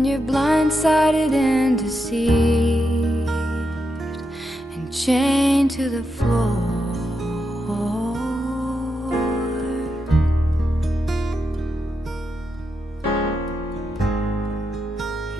when you're blindsided and deceived and chained to the floor.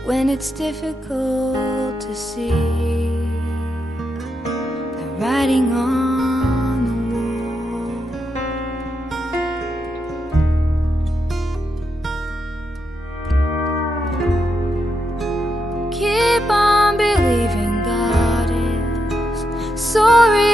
When it's difficult to see the writing on is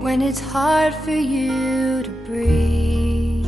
When it's hard for you to breathe,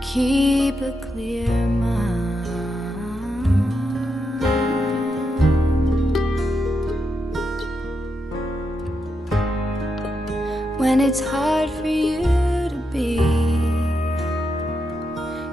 keep a clear mind. When it's hard for you to be,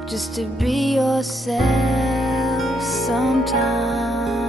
just to be yourself sometimes.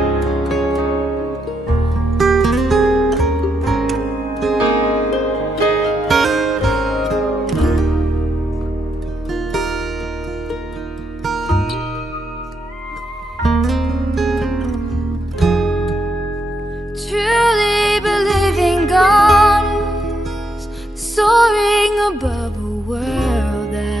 floating above a world that